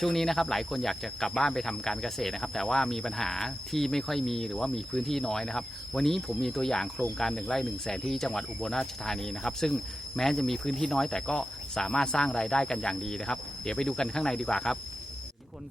ช่วงนี้นะครับหลายคนอยากจะกลับบ้านไปทำการเกษตรนะครับ แต่ว่ามีปัญหาที่ไม่ค่อยมีหรือว่ามีพื้นที่น้อยนะครับ วันนี้ผมมีตัวอย่างโครงการหนึ่งไร่หนึ่งแสนที่จังหวัดอุบลราชธานีนะครับ ซึ่งแม้จะมีพื้นที่น้อยแต่ก็สามารถสร้างรายได้กันอย่างดีนะครับ เดี๋ยวไปดูกันข้างในดีกว่าครับ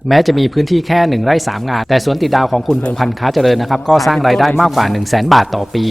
แม้จะมีพื้นที่แค่1ไร่3งาน แต่สวนติดดาวของคุณพงพันธ์ค้าเจริญนะครับ ก็สร้างรายได้มากกว่า 1 0 0 0 0แบาทต่อปี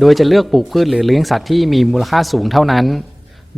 โดยจะเลือกปลูกพืชหรือเลี้ยงสัตว์ที่มีมูลค่าสูงเท่านั้น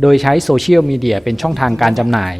โดยใช้โซเชียลมีเดียเป็นช่องทางการจำหน่าย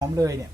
หอมบัวหรือมเลยเนี่ย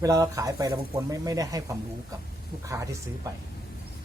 เวลาเราขายไปเราบางคนไม่ไม่ได้ให้ความรู้กับลูกค้าที่ซื้อไป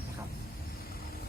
นะครับ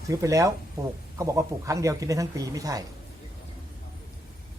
ซื้อไปแล้วปลูกก็บอกว่าปลูกครั้งเดียวกินได้ทั้งปีไม่ใช่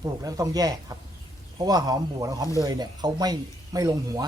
ปลูกแล้วต้องแยกครับ เพราะว่าหอมบัวและหอมเลยเนี่ยเขาไม่ไม่ลงหัว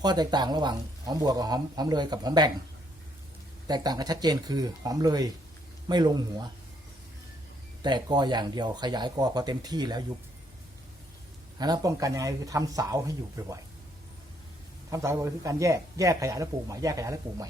ข้อแตกต่างระหว่างหอมบัวกับหอมหอมเลยกับหอมแบ่ง แตกต่างกันชัดเจนคือหอมเลยไม่ลงหัว แต่กออย่างเดียวขยายกอพอเต็มที่แล้วยุบ อันนั้นป้องกันยังไงคือทำเสาให้อยู่บ่อยๆทำเสาบ่อยคือการแยกแยกขยายแล้วปลูกใหม่แยกขยายแล้วปลูกใหม่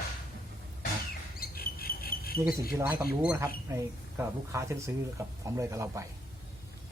นี่คือสิ่งที่เราให้ความรู้นะครับ ในกับลูกค้าที่ซื้อกับหอมเลยกับเราไป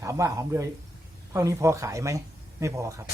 ถามว่าหอมเลยเท่านี้พอขายไหมไม่พอครับ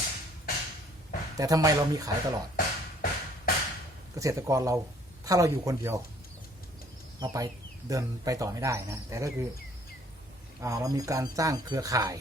แต่ทำไมเรามีขายตลอด เกษตรกรเรา ถ้าเราอยู่คนเดียว เราไปเดินไปต่อไม่ได้นะแต่ก็คืออ่าเรามีการสร้างเครือข่าย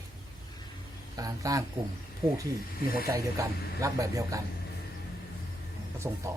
การสร้างกลุ่มผู้ที่มีหัวใจเดียวกัน รักแบบเดียวกัน ก็ส่งต่อ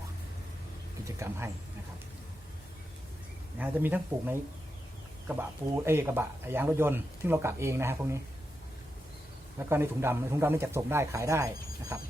กิจกรรมให้นะครับนะฮะจะมีทั้งปลูกในกระบะปูเอ้ยกระบะยางรถยนต์ที่เรากลับเองนะฮะพวกนี้ แล้วก็ในถุงดำในถุงดำนี่จัดส่งได้ขายได้นะครับ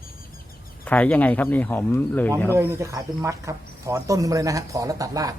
ขายยังไงครับนี่หอมเลยหอมเนี่ยคเลรับยเนี่ยจะขายเป็นมัดครับถอนต้นขึ้นมาเลยนะฮะถอนแล้วตัดราก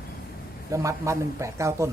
แล้วมัดมัดหนึ่งแปดเก้าต้น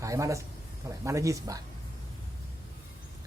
ขายมัดละเท่าไหร่มัดละยี่สิบาท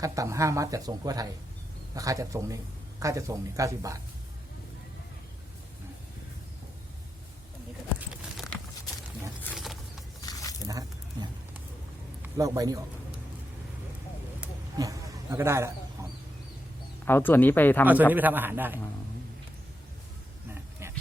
ขั้นต่ำห้ามัดจัดส่งทั่วไทย ราคาจัดส่งนี่ค่าจัดส่งนี่เก้าสิบบาทอันนี้ก็ได้เนี่ยเห็นนะฮะเนี่ยลอกใบนี้ออก เนี่ยเราก็ได้แล้วหอมเอาส่วนนี้ไปทำเอาส่วนกับนี้ไปทำอาหารได้อ๋อนะเนี่ย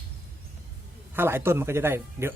ถ้าหลายต้นมันก็จะได้เยอะ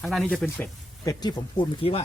ทางด้านนี้จะเป็นเป็ด เป็ดที่ผมพูดเมื่อกี้ว่า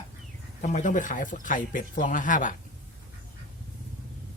ทำไมต้องไปขายไข่เป็ดฟองละห้าบาท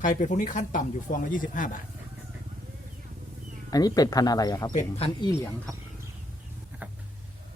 ไข่เป็ดพวกนี้ขั้นต่ำอยู่ฟองละยี่สิบห้าบาท อันนี้เป็ดพันธุ์อะไรอะครับ เป็ดผมพันธุ์อี้เหลียงครับนะครับ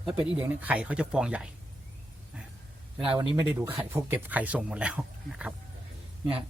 แล้วเป็ดอี้เหลียงเนี่ยไข่เขาจะฟองใหญ่นะเวลาวันนี้ไม่ได้ดูไข่เพราะเก็บไข่ส่งหมดแล้วนะครับ เนี่ย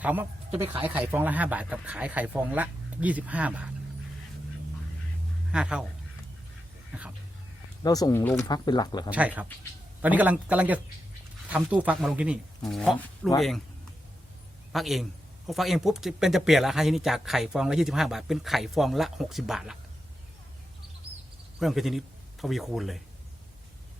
ถามว่าจะไปขายไข่ฟองละห้าบาท กับขายไข่ฟองละยี่สิบห้าบาทห้าเท่านะครับ เราส่งโรงฟักเป็นหลักเหรอครับ ใช่ครับ ตอนนี้กำลังกำลังจะทำตู้ฟักมาลงที่นี่ อ๋อ เพราะลูกเองฟักเองพอฟักเองปุ๊บจะเป็นจะเปลี่ยนราคาที่นี่จากไข่ฟองละยี่สิบห้าบาท เป็นไข่ฟองละหกสิบาทละเรื่องคือทีนี้ทวีคูณเลย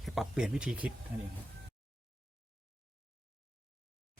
ให้ปรับเปลี่ยนวิธีคิดนั่นเอง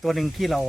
ตัวหนึ่งที่เรา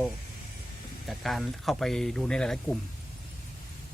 จากการเข้าไปดูในหลาย ๆ กลุ่ม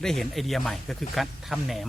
ได้เห็นไอเดียใหม่ก็คือการทำแหนม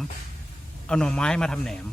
เอาหน่อไม้มาทำแหนม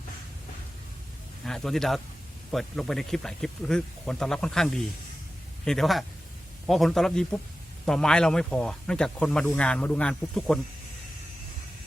นะฮะตัวที่ดาวเปิดลงไปในคลิปหลายคลิปคือผลตอบรับค่อนข้างดี เพียงแต่ว่าพอผลตอบรับดีปุ๊บหน่อไม้เราไม่พอเนื่องจากคนมาดูงานมาดูงานปุ๊บทุกคน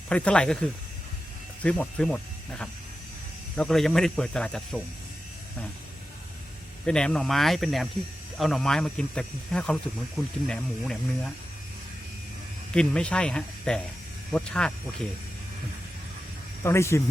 ผลิตเท่าไหร่ก็คือ ซื้อหมดซื้อหมดนะครับเราก็เลยยังไม่ได้เปิดตลาดจัดส่งนะเป็นแหนมหน่อไม้เป็นแหนมที่เอาหน่อไม้มากินแต่ให้ความรู้สึกเหมือนคุณกินแหนมหมูแหนมเนื้อ กินไม่ใช่ฮะ แต่รสชาติโอเค ต้องได้ชิม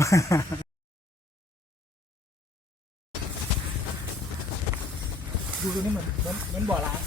ดูตรงนี้เหมือนเหมือนเหมือนบ่อล้าง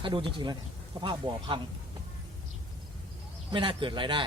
ถ้าดูจริงๆแล้วเนี่ยสภาพบ่อพัง ไม่น่าเกิดรายได้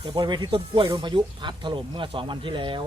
แต่บริเวณที่ต้นกล้วยโดนพายุพัดถล่มเมื่อสองวันที่แล้ว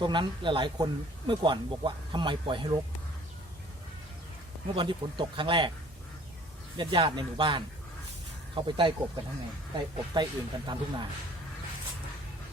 ตรงนั้นหลายๆ คนเมื่อก่อนบอกว่าทำไมปล่อยให้รกเมื่อวันที่ฝนตกครั้งแรกญาติๆในหมู่บ้าน เข้าไปใต้กบกันทั้งไงใต้กบใต้อื่นกันตามทุ่งนา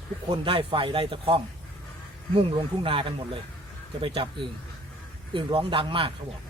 ทุกคนได้ไฟได้ตะข้อง มุ่งลงทุ่งนากันหมดเลย จะไปจับอึ่งอึ่งร้องดังมากเขาบอก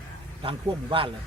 ดังทั่วหมู่บ้านเลย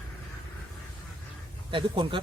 แต่ทุกคนก็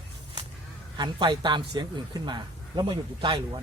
หันไฟตามเสียงอึ่งขึ้นมา แล้วมาหยุดอยู่ใต้ล้วน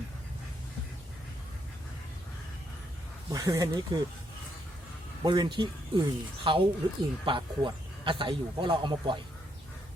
บริเวณนี้คือบริเวณที่อึ่งเขาหรืออึ่งปากขวดอาศัยอยู่เพราะเราเอามาปล่อย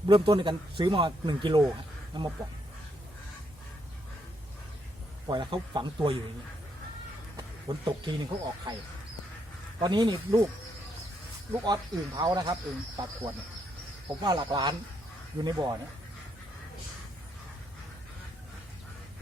เริ่มต้นในการซื้อมาหนึ่งกิโลครับแล้วมาปล่อยปล่อยแล้วเขาฝังตัวอยู่อย่างนี้ ฝนตกทีหนึ่งเขาออกไข่ ตอนนี้นี่ลูก ลูกออสอื่นเผานะครับอื่นปากขวดเนี่ยผมว่าหลักล้านอยู่ในบ่อเนี่ย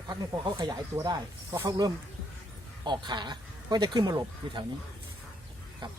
พักนึงพอเขาขยายตัวได้พอเขาเริ่มออกขา ก็จะขึ้นมาหลบอยู่แถวนี้ครับ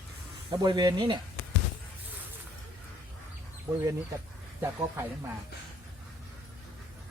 แล้วบริเวณนี้เนี่ย บริเวณนี้จากจากกอไผ่นั้นมา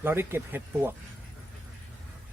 เราได้เก็บเห็ดปวก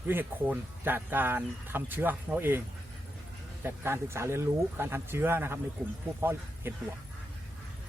หรือเห็ดโคนจากการทำเชื้อเราเอง จากการศึกษาเรียนรู้การทำเชื้อนะครับ ในกลุ่มผู้เพาะเห็ดปวก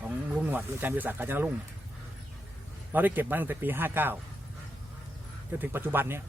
ของลุงหนวดอาจารย์วิศักดิ์กาญจนรุ่ง เราได้เก็บมาตั้งแต่ปี 59จนถึงปัจจุบันเนี้ย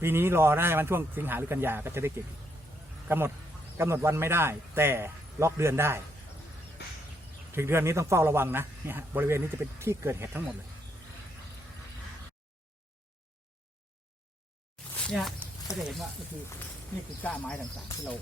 ปีนี้รอได้มันช่วงสิงหาหรือกันยาก็จะได้เก็บกำหนดกำหนดวันไม่ได้ แต่ล็อกเดือนได้ ถึงเดือนนี้ต้องเฝ้าระวังนะเนี่ยฮะบริเวณนี้จะเป็นที่เกิดเหตุทั้งหมดเลยเนี่ย ก็จะเห็นว่านี่คือนี่คือก้าไม้ต่างๆ ที่เรา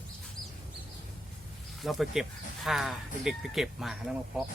เราไปเก็บพาเด็กๆไปเก็บมาแล้วมาเพาะ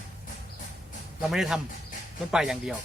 เราไม่ได้ทำต้นปลายอย่างเดียว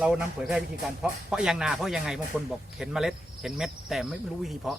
เรานำเผยแพร่วิธีการเพาะเพาะยางนาเพาะยังไงบางคนบอกเห็นเมล็ดเห็นเม็ด แต่ไม่รู้วิธีเพาะ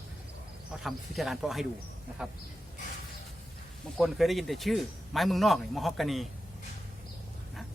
เราทำวิธีการเพาะให้ดูนะครับบางคนเคยได้ยินแต่ชื่อ ไม้เมืองนอกนี่มอฮอกกานีนะ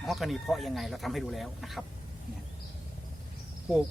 มอฮอกกานีเพาะยังไงเราทำให้ดูแล้วนะครับปลูก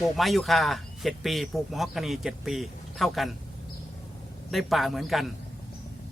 ปลูกไม้ยูคาเจ็ดปี ปลูกมอฮอกกานีเจ็ดปี เท่ากัน ได้ป่าเหมือนกัน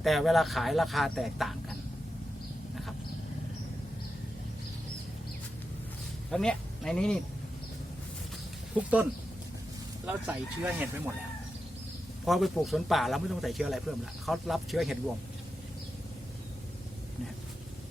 แต่เวลาขายราคาแตกต่างกันนะครับแล้วเนี้ยในนี้นี่ทุกต้น เราใส่เชื้อเห็ดไปหมดแล้ว พอไปปลูกสวนป่าเราไม่ต้องใส่เชื้ออะไรเพิ่มละเขารับเชื้อเห็ดรวม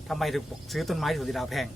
ทำไมถึงบอกซื้อต้นไม้สุดดาวแพง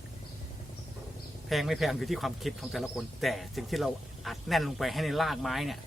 แพงไม่แพงอยู่ที่ความคิดของแต่ละคน แต่สิ่งที่เรา อัดแน่นลงไปให้ในรากไม้เนี่ย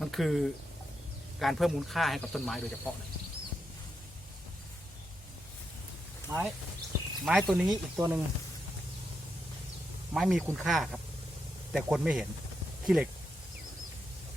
มันคือการเพิ่มมูลค่าให้กับต้นไม้โดยเฉพาะเลยไม้ไม้ตัวนี้อีกตัวหนึ่งไม้มีคุณค่าครับ แต่คนไม่เห็นขี้เหล็ก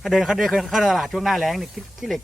ถ้าเดินเขาเดินเข้าตลาดช่วงหน้าแล้งเนี่ยขี้เหล็ก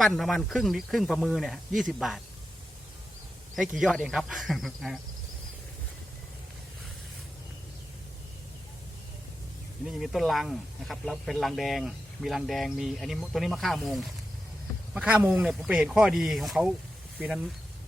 ปั้นประมาณครึ่งครึ่งฝ่ามือเนี่ยยี่สิบาทใช้กี่ยอดเองครับ นะฮะ ทีนี่จะมีต้นลังนะครับ แล้วเป็นลังแดง มีลังแดง มีอันนี้ตัวนี้มะข่ามงมะข่ามงเนี่ยผมไปเห็นข้อดีของเขาปีนั้น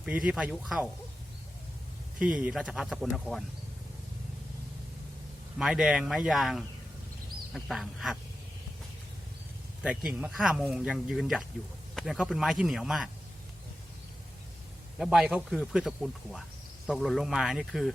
ปีที่พายุเข้า ที่ราชพัฒสกลนคร ไม้แดงไม้ยางต่างๆหัก แต่กิ่งมะข่ามงยังยืนหยัดอยู่แสดงเขาเป็นไม้ที่เหนียวมาก แล้วใบเขาคือพืชตระกูลถั่ว ตกหล่นลงมานี่คือ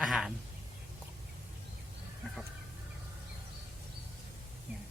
อาหารนะครับเนี่ย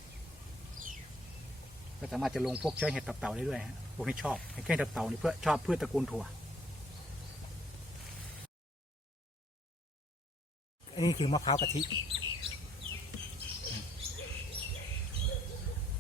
ก็สามารถจะลงพวกเชื้อเห็ดตับเต่าได้ด้วยฮะพวกนี้ชอบเห็ดเตับเต่านี่เพื่อชอบพืชตระกูลถั่ว อันนี้คือมะพร้าวกะทิ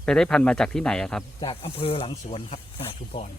ไปได้พันธุ์มาจากที่ไหนอะครับ จากอำเภอหลังสวนครับจังหวัดชุมพร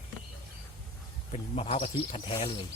เป็นมะพร้าวกะทิพันธุ์แท้เลย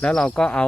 แล้วเราก็เอา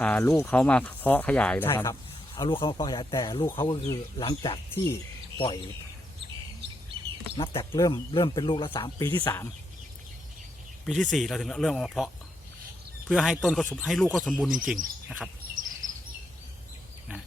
อ่าลูกเขามาเพาะขยายเลยใช่ครับ ครับ เอาลูกเขามาเพาะขยายแต่ลูกเขาก็คือหลังจากที่ ปล่อย นับจากเริ่มเริ่มเป็นลูกละสามปีที่สามปีที่สี่เราถึงเริ่มเอามาเพาะ เพื่อให้ต้นเขาสมให้ลูกเขาสมบูรณ์จริง ๆ นะครับนะ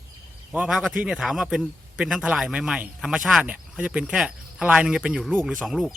เพราะมะพร้าวกะทิเนี่ยถามว่าเป็นเป็นทั้งทลายไหมไม่ธรรมชาติเนี่ยเขาจะเป็นแค่ทลายหนึ่งจะเป็นอยู่ลูกหรือสองลูก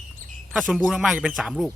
ถ้าสมบูรณ์มากๆจะเป็นสามลูก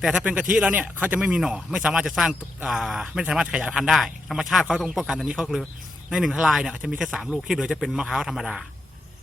แต่ถ้าเป็นกะทิแล้วเนี่ยเขาจะไม่มีหน่อไม่สามารถจะสร้างอ่าไม่สามารถขยายพันธุ์ได้ธรรมชาติเขาต้องป้องกันอันนี้เขาเลยในหนึ่งทลายเนี่ยจะมีแค่สามลูกที่เหลือจะเป็นมะพร้าวธรรมดา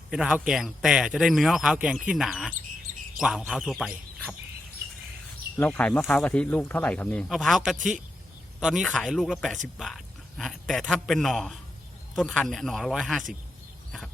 เป็นมะพร้าวแกง แต่จะได้เนื้อมะพร้าวแกงที่หนากว่ามะพร้าวทั่วไปครับเราขายมะพร้าวกะทิลูกเท่าไหร่ครับนี่มะพร้าวกะทิ ตอนนี้ขายลูกละแปดสิบาทนะฮะแต่ถ้าเป็นหน่อต้นพันธุ์เนี่ยหน่อละร้อยห้าสิบนะครับ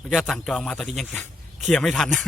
ผมจะสั่งจองมาตอนนี้ยังเคลียร์ไม่ทันนี่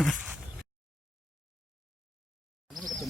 จะเป็น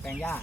แปลงหญ้า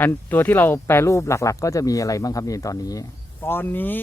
อันตัวที่เราแปรรูปหลักๆ ก็จะมีอะไรบ้างครับนี่ตอนนี้ ตอนนี้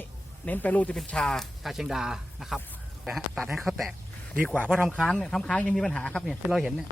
เน้นไปรูปจะเป็นชาชาเชียงดานะครับนะฮะตัดให้เขาแตกดีกว่าเพราะทำค้างเนี่ยทำค้างยังมีปัญหาครับเนี่ยที่เราเห็นเนี่ย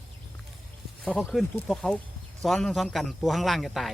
พอเขาขึ้นปุ๊บพอเขาซ้อนซ้อนกันตัวข้างล่างจะตาย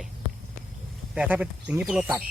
แต่ถ้าเป็นอย่างนี้พวกเราตัด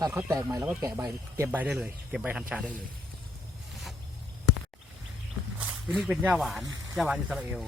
ตัดเขาแตกใหม่แล้วก็แกะใบเก็บใบได้เลย เก็บใบคันชาได้เลยทีนี้เป็นหญ้าหวานหญ้าหวานอิสราเอล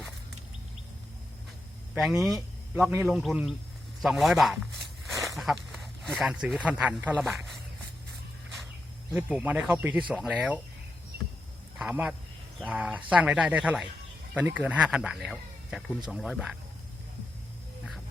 แปลงนี้ล็อกนี้ลงทุนสองร้อยบาทนะครับ ในการซื้อท่อนพันท่อนละบาท นี่ปลูกมาได้เข้าปีที่สองแล้ว ถามว่าาสร้างรายได้ได้เท่าไหร่ ตอนนี้เกินห้าพันบาทแล้ว จากทุนสองร้อยบาทนะครับ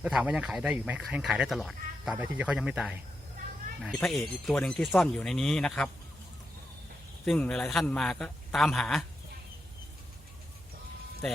แล้วถามว่ายังขายได้อยู่ไหมยังขายได้ตลอดตราบใดที่เขายังไม่ตายนะพระเอกอีกตัวหนึ่งที่ซ่อนอยู่ในนี้นะครับ ซึ่งหลายๆท่านมาก็ตามหา แต่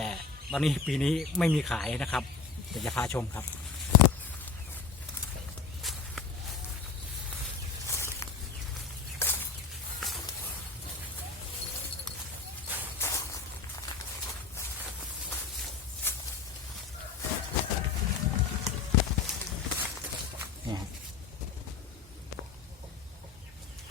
ตอนนี้ปีนี้ไม่มีขายนะครับเดี๋ยวจะพาชมครับ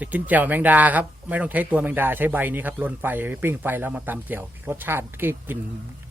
จะกินแจ่วแมงดาครับ ไม่ต้องใช้ตัวแมงดาใช้ใบนี้ครับลนไฟไปปิ้งไฟแล้วมาตำแจ่วรสชาติก็กลิ่น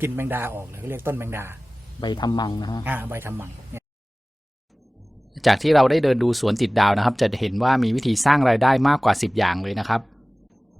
กลิ่นแมงดาออกเลยเขาเรียกต้นแมงดาใบทำมังนะฮะอ่าใบทำมังเนี่ยจากที่เราได้เดินดูสวนติดดาวนะครับ จะเห็นว่ามีวิธีสร้างรายได้มากกว่า 10 อย่างเลยนะครับ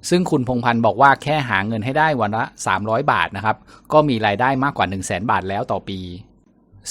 ซึ่งคุณพงพันธ์บอกว่าแค่หาเงินให้ได้วันละ 300 บาทนะครับ ก็มีรายได้มากกว่า 1 0 0 0 0แบาทแล้วต่อปี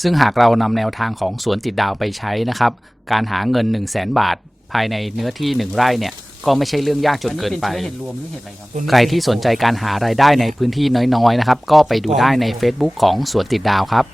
ซึ่งหากเรานำแนวทางของสวนติดดาวไปใช้นะครับ การหาเงิน 1 0 0 0 0แบาท ภายในเนื้อที่ 1 ไร่เนี่ยก็ไม่ใช่เรื่องยากจนเกินไป อันนี้เป็นเชื้อเห็ดรวมหรือเห็ดอะไรครับตัวนี้ใครที่สนใจการหารายได้ในพื้นที่น้อยๆนะครับ ก็ไปดูได้ใน Facebook ของสวนติดดาวครับ